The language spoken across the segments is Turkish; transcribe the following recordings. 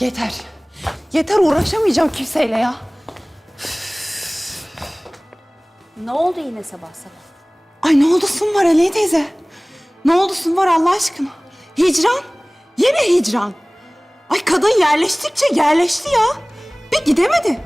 Yeter. Yeter uğraşamayacağım kimseyle ya. Ne oldu yine sabah sabah? Ay ne oldusun var Aliye teyze? Ne oldusun var Allah aşkına? Hicran. Yine hicran. Ay kadın yerleştikçe yerleşti ya. Bir gidemedi.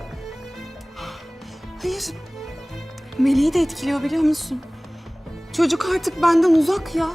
Hayır. Meleği de etkiliyor biliyor musun? Çocuk artık benden uzak ya.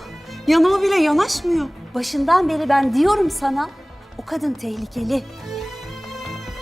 Yanıma bile yanaşmıyor. Başından beri ben diyorum sana o kadın tehlikeli.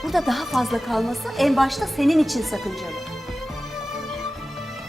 Burada daha fazla kalması en başta senin için sakıncalı.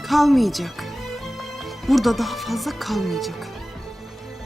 Kalmayacak. Burada daha fazla kalmayacak.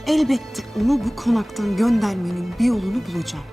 Elbette onu bu konaktan göndermenin bir yolunu bulacağım.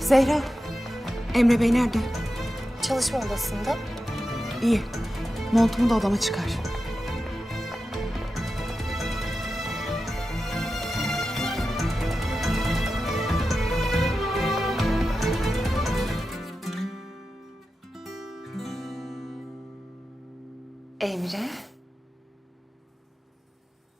Zehra, Emre Bey nerede? Çalışma odasında. İyi. Montumu da odama çıkar.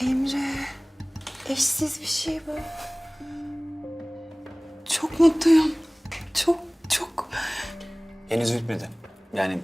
Emre, eşsiz bir şey bu. Çok mutluyum. Çok, çok. Henüz bitmedi. Yani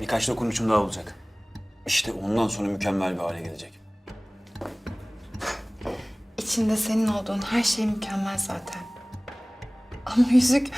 birkaç dokunuşum daha olacak. İşte ondan sonra mükemmel bir hale gelecek. İçinde senin olduğun her şey mükemmel zaten. Ama yüzük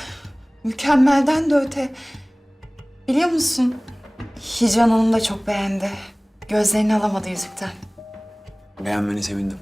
mükemmelden de öte. Biliyor musun? Hicran Hanım da çok beğendi. Gözlerini alamadı yüzükten. Beğenmeni sevindim.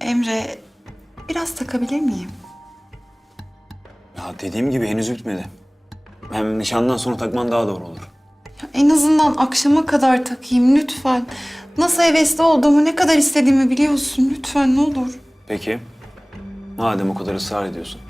Emre, biraz takabilir miyim? Ya dediğim gibi henüz bitmedi. Hem nişandan sonra takman daha doğru olur. Ya en azından akşama kadar takayım lütfen. Nasıl hevesli olduğumu, ne kadar istediğimi biliyorsun. Lütfen ne olur. Peki. Madem o kadar ısrar ediyorsun.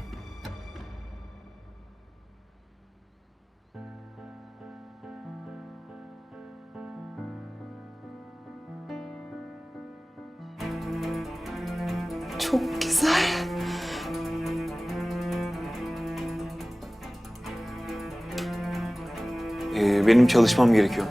Çalışmam gerekiyor.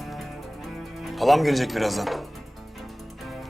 Halam gelecek birazdan.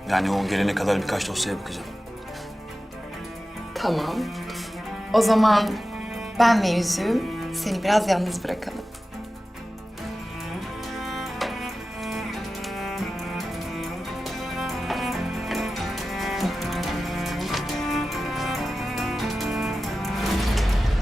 Yani o gelene kadar birkaç dosyaya bakacağım. Tamam. O zaman ben ve yüzüğüm seni biraz yalnız bırakalım.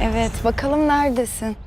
Evet, bakalım neredesin?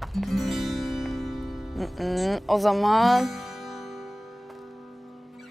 Mm-mm, o zaman...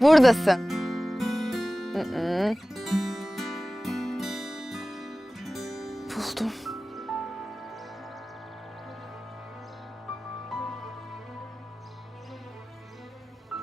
Buradasın. Mm-mm. Buldum.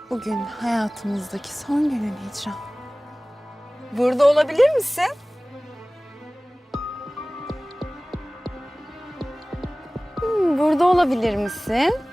Bugün hayatımızdaki son günün Hicran. Burada olabilir misin? Hmm, burada olabilir misin?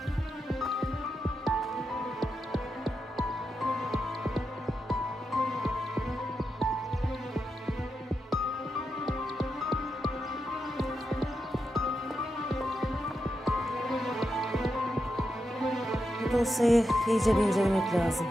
Bu dosyayı iyice bir incelemek lazım.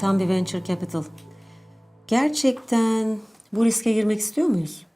Tam bir venture capital. Gerçekten bu riske girmek istiyor muyuz?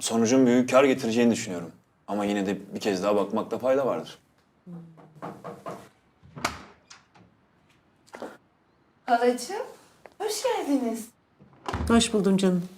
Sonucun büyük kar getireceğini düşünüyorum. Ama yine de bir kez daha bakmakta fayda vardır. Halacığım, hoş geldiniz. Hoş buldum canım.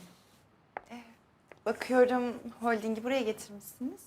Bakıyorum holdingi buraya getirmişsiniz.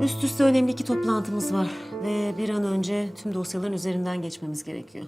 Üst üste önemli iki toplantımız var ve bir an önce tüm dosyaların üzerinden geçmemiz gerekiyor.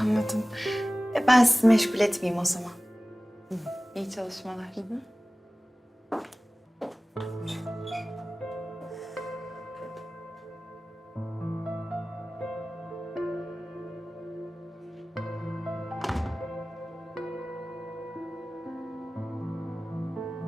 Anladım. E, ben sizi meşgul etmeyeyim o zaman. İyi çalışmalar.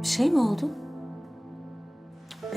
Bir şey mi oldu?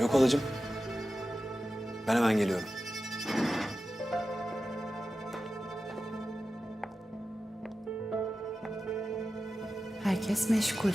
Yok halacığım. Ben hemen geliyorum. Herkes meşgul.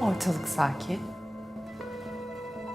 Ortalık sakin.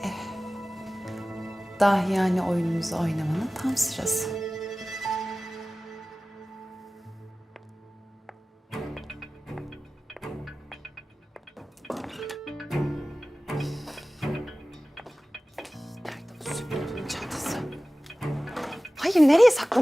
Eh, dahiyane oyunumuzu oynamanın tam sırası.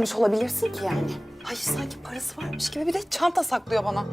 Saklamış olabilirsin ki yani? Ay sanki parası varmış gibi bir de çanta saklıyor bana.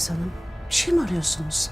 Yeliz Hanım, bir şey mi arıyorsunuz?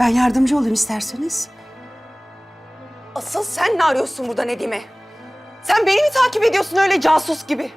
Ben yardımcı olayım isterseniz. Asıl sen ne arıyorsun burada Nedim'e? Sen beni mi takip ediyorsun öyle casus gibi?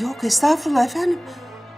Yok estağfurullah efendim.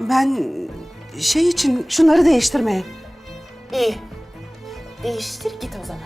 Ben şey için şunları değiştirmeye. İyi. Değiştir git o zaman.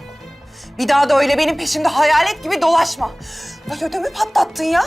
Bir daha da öyle benim peşimde hayalet gibi dolaşma. Ay ödümü patlattın ya.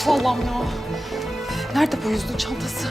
Uf Allah'ım ya. Nerede bu yüzlü çantası?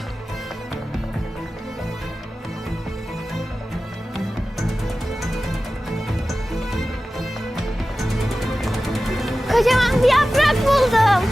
Kocaman bir yaprak buldum.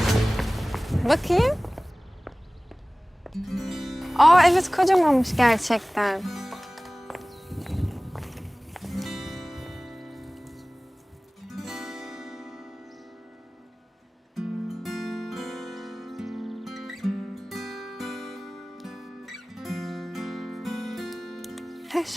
Bakayım. Aa evet kocamanmış gerçekten.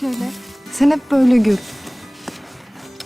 Şöyle. Sen hep böyle gül.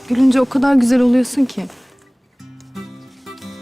Gülünce o kadar güzel oluyorsun ki.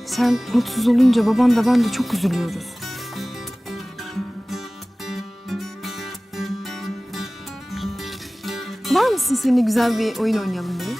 Sen mutsuz olunca baban da ben de çok üzülüyoruz. Var mısın seninle güzel bir oyun oynayalım diye?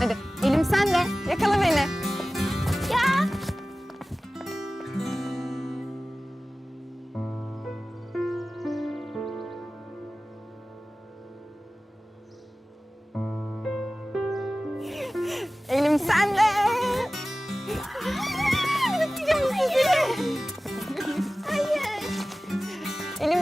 Hadi elim sende. Yakala beni.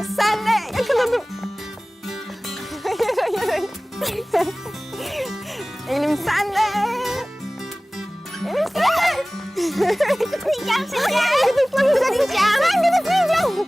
Sende. Yakaladım. Hayır, hayır, hayır. Elim sende. Elim sende. Gıdıklayacağım seni. Gıdıklamayacağım. Ben gıdıklayacağım.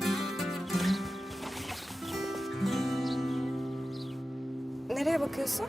Nereye bakıyorsun?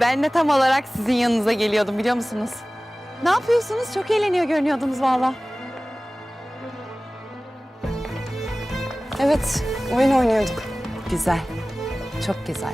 Ben de tam olarak sizin yanınıza geliyordum biliyor musunuz? Ne yapıyorsunuz? Çok eğleniyor görünüyordunuz valla. Evet, oyun oynuyorduk. Güzel. Çok güzel.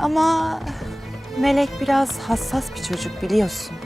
Ama Melek biraz hassas bir çocuk biliyorsun.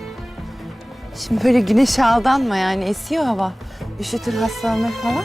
Şimdi böyle güneşe aldanma yani esiyor hava. Üşütür hastalanır falan.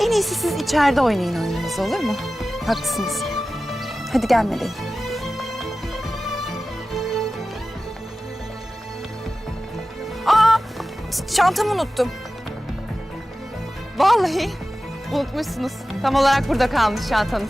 En iyisi siz içeride oynayın oyununuzu olur mu? Haklısınız. Hadi gel Meleğim. Çantamı unuttum. Vallahi unutmuşsunuz. Tam olarak burada kalmış çantanız.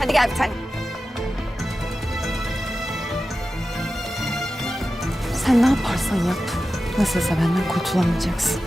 Hadi gel bir tane. Sen ne yaparsan yap. Nasılsa benden kurtulamayacaksın.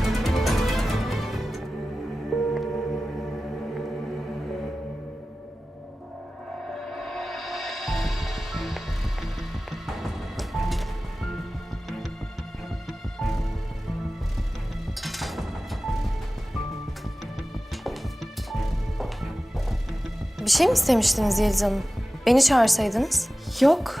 Şey mi istemiştiniz Yeliz Hanım? Beni çağırsaydınız. Yok.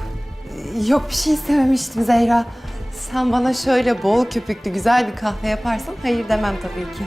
Yok bir şey istememiştim Zehra. sen bana şöyle bol köpüklü güzel bir kahve yaparsan hayır demem tabii ki.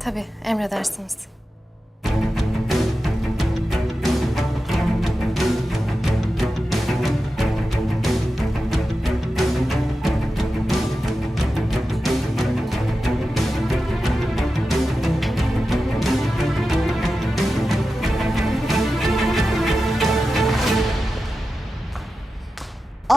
Tabii, emredersiniz.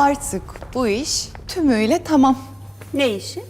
Artık bu iş tümüyle tamam. Ne işi?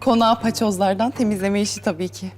Konağı paçozlardan temizleme işi tabii ki.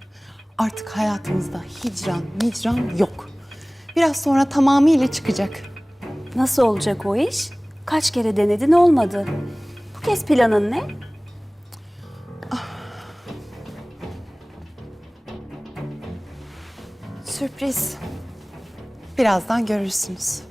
Artık hayatımızda hicran, micran yok. Biraz sonra tamamıyla çıkacak. Nasıl olacak o iş? Kaç kere denedin olmadı. Bu kez planın ne? Sürpriz. Birazdan görürsünüz.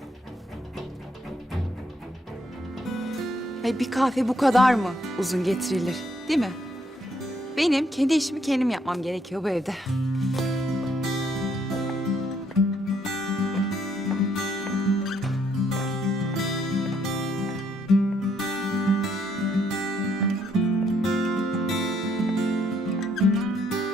Ay bir kahve bu kadar mı uzun getirilir? Değil mi? Benim kendi işimi kendim yapmam gerekiyor bu evde.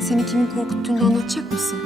Seni kimin korkuttuğunu anlatacak mısın?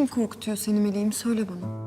Kim korkutuyor seni meleğim? Söyle bana.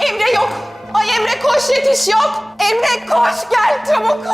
Emre yok. Ay Emre koş yetiş yok. Emre koş gel çabuk.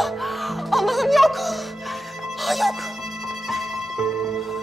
Allah'ım yok. Ay yok.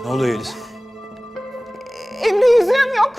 Ne oluyor Yeliz? Emre yüzüğüm yok.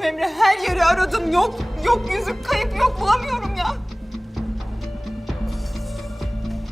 Baktım Emre. Her yeri aradım. Yok, yok yüzük kayıp yok bulamıyorum ya.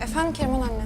Efendim Keriman anne.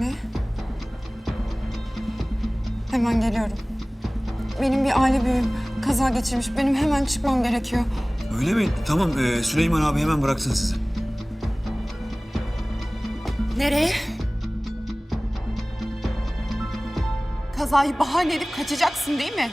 Ne? Hemen geliyorum. Benim bir aile büyüğüm kaza geçirmiş. Benim hemen çıkmam gerekiyor. Öyle mi? Tamam ee, Süleyman abi hemen bıraksın sizi. Nereye? Kazayı bahane edip kaçacaksın değil mi?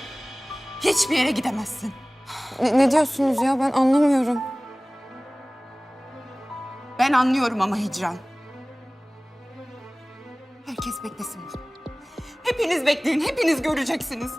Hiçbir yere gidemezsin. Ne, ne diyorsunuz ya? Ben anlamıyorum. Ben anlıyorum ama Hicran. Herkes beklesin burada. Hepiniz bekleyin, hepiniz göreceksiniz.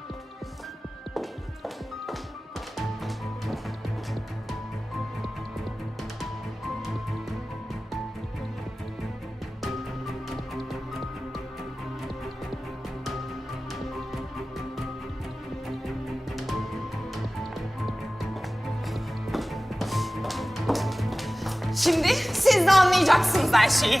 Şimdi siz de anlayacaksınız her şeyi.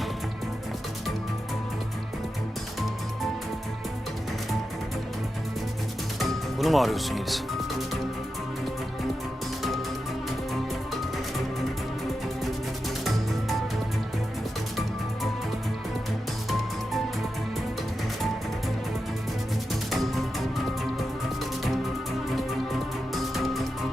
Bunu mu arıyorsun Yeliz?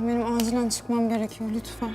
Bakın benim acilen çıkmam gerekiyor lütfen.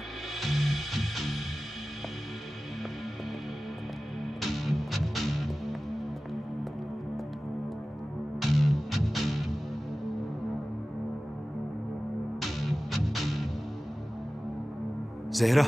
Zehra.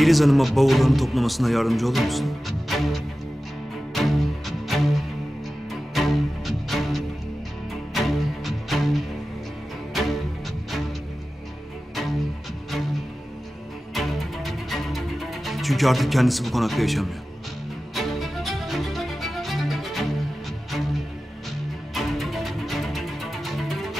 Yeliz Hanım'a bavullarını toplamasına yardımcı olur musun? Çünkü artık kendisi bu konakta yaşamıyor.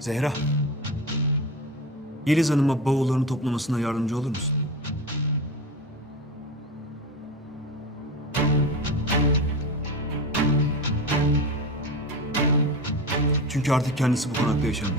Zehra. Yeliz Hanım'a bavullarını toplamasına yardımcı olur musun? Çünkü artık kendisi bu konakta yaşamıyor.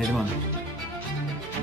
Neriman Hanım.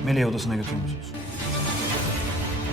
Meleği odasına götürür müsünüz?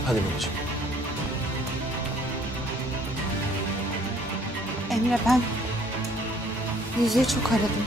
Hadi babacığım. Emre ben yüzüğü çok aradım.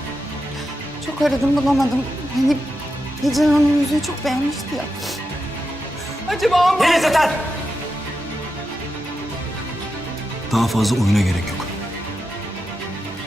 Çok aradım bulamadım. Hani Hicran Hanım yüzüğü çok beğenmişti ya. Acaba mı? Daha fazla oyuna gerek yok.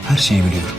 Her şeyi biliyorum.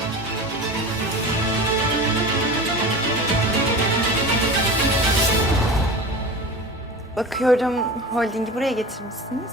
Bakıyorum holdingi buraya getirmişsiniz.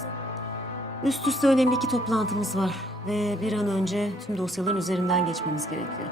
Üst üste önemli iki toplantımız var ve bir an önce tüm dosyaların üzerinden geçmemiz gerekiyor.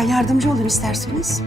Ben yardımcı olayım isterseniz.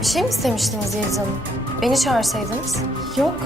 Bir şey mi istemiştiniz Yeliz Hanım? Beni çağırsaydınız. Yok.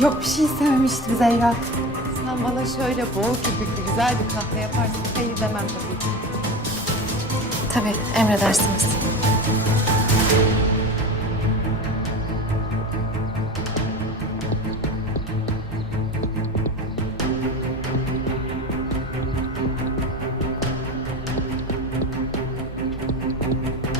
Yok bir şey istememiştim Zehra. Sen bana şöyle bol köpüklü güzel bir kahve yaparsın. Hayır demem tabii ki. Tabii, emredersiniz.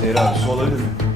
Zehra abi su olabilir mi?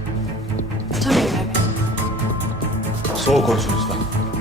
Soğuk olsun lütfen. Daha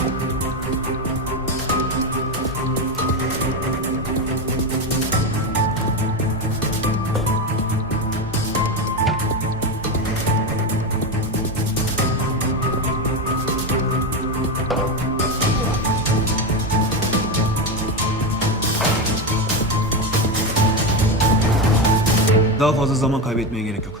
fazla zaman kaybetmeye gerek yok.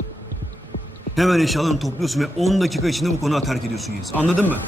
Hemen eşyalarını topluyorsun ve 10 dakika içinde bu konağı terk ediyorsun Yeliz. Anladın mı?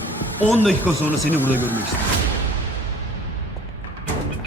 10 dakika sonra seni burada görmek istiyorum.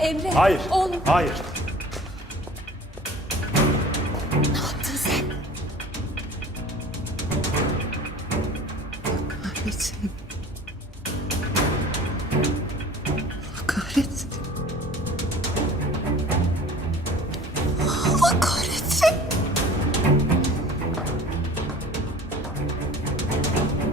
Emre, Hayır. oğlum. Hayır.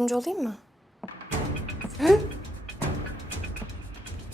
Yardımcı olayım mı?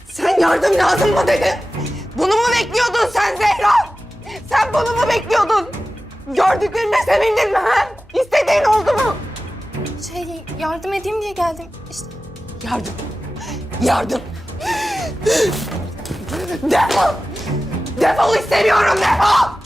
Sen yardım lazım mı dedi? Bunu mu bekliyordun sen Zehra? Sen bunu mu bekliyordun? Gördüklerine sevindin mi ha? İstediğin oldu mu? Şey, yardım edeyim diye geldim. İşte Yardım. Yardım. Defol. Defol istemiyorum defol.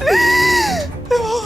Devam.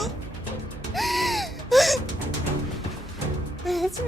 Evet,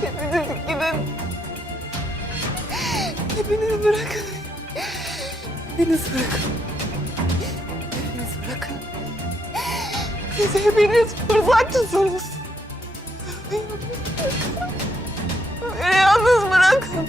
hepiniz gidin. Hepiniz bırakın. Hepiniz bırakın. Hepiniz bırakın. Siz hepiniz fırsatçısınız. Beni yalnız bırakın.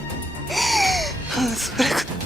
Yalnız bırakın.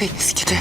Hepiniz gidin.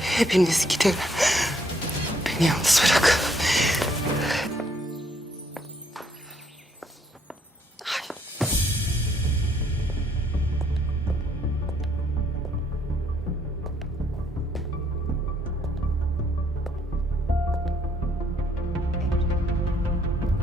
Hepiniz gidin. Beni yalnız bırakın.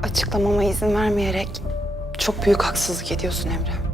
Açıklamama izin vermeyerek çok büyük haksızlık ediyorsun Emre.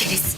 Yeliz.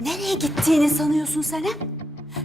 Nereye gittiğini sanıyorsun sen ha?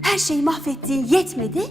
Her şeyi mahvettiğin yetmedi.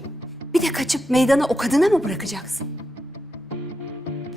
Bir de kaçıp meydana o kadına mı bırakacaksın?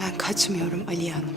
Ben kaçmıyorum Aliye Hanım.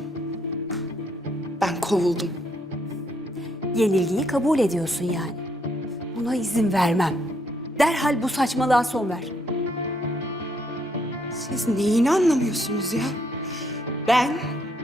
Ben kovuldum. Yenilgiyi kabul ediyorsun yani. Buna izin vermem. Derhal bu saçmalığa son ver. Siz neyini anlamıyorsunuz ya? Ben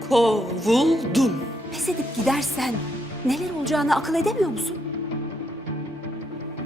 kovuldum. Pes edip gidersen neler olacağını akıl edemiyor musun?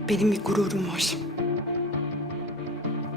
Benim bir gururum var.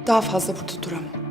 Daha fazla burada duramam.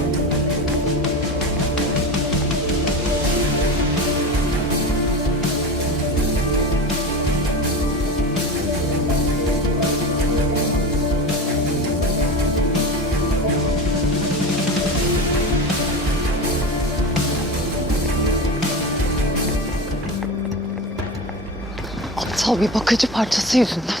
Aptal bir bakıcı parçası yüzünden.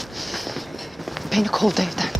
Beni kovdu evden.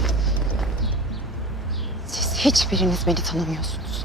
Siz hiçbiriniz beni tanımıyorsunuz.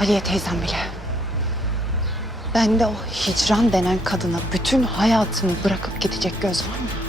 Aliye teyzem bile. Bende o hicran denen kadına bütün hayatını bırakıp gidecek göz var mı?